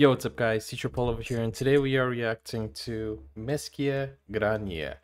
Yo, what's up guys, Teacher Paul over here, and today we are reacting to Męskie Granie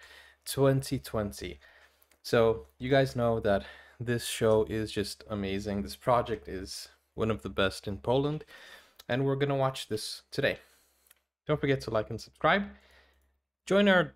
2020. So, you guys know that this show is just amazing. This project is one of the best in Poland, and we're gonna watch this today. Don't forget to like and subscribe. Join our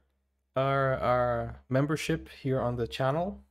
our, our membership here on the channel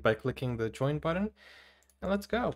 by clicking the join button, and let's go.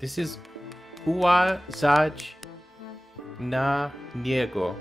This is uważać na niego.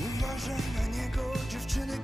Uważaj na niego, dziewczyny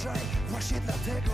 Uważaj właśnie dlatego.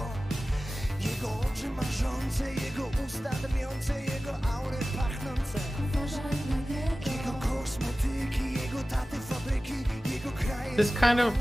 Jego oczy marzące, jego usta drwiące Jego aury pachnące. Uważaj na niego. Jego kosmetyki, jego taty fabryki Jego kraje This kind of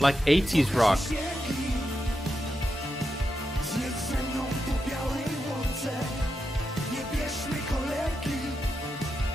like 80s rock.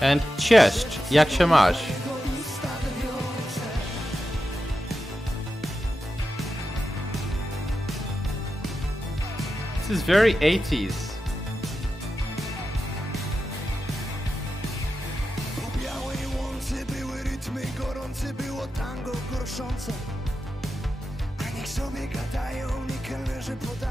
And chest, jak się masz? This is very 80s.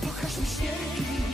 Pokaż mi śniegi.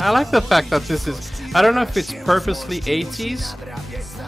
I like the fact that this is, I don't know if it's purposely 80s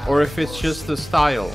or if it's just the style.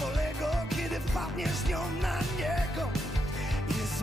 Kolego Kiedy wpadniesz nią na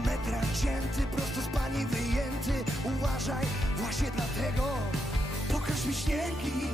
metra cięty, prosto z pani wyjęty. Uważaj, właśnie dlatego Pokaż mi śniegi.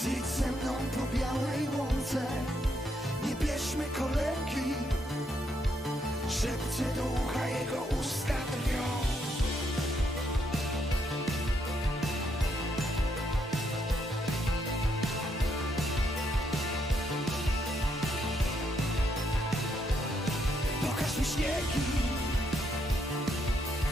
Zjedź ze mną po białej łące. Nie bierzmy kolegi Szepce do ucha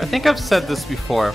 I think I've said this before.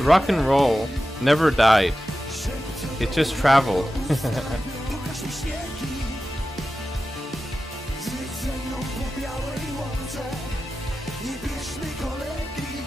Rock and roll never died. It just traveled. Pokaż mi śniegi Zjedź ze mną po białej łące Nie bierzmy kolegi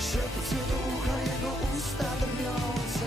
Szepce do ucha jego usta drwiące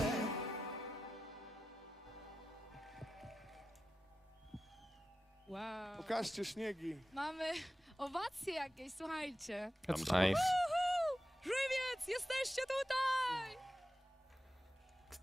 Wow. Pokażcie śniegi. Mamy owacje jakieś, słuchajcie. That's nice. Uhu! Żywiec, jesteście tutaj!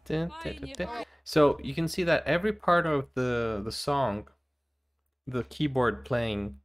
Fajnie, fajnie. So you can see that every part of the the song, the keyboard playing,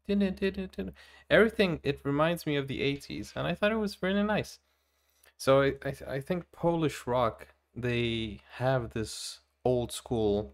everything it reminds me of the 80s, and I thought it was really nice. So I I, I think Polish rock they have this old school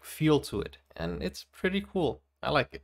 feel to it, and it's pretty cool. I like it.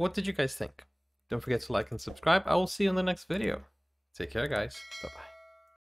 What did you guys think? Don't forget to like and subscribe. I will see you in the next video. Take care, guys. Bye bye.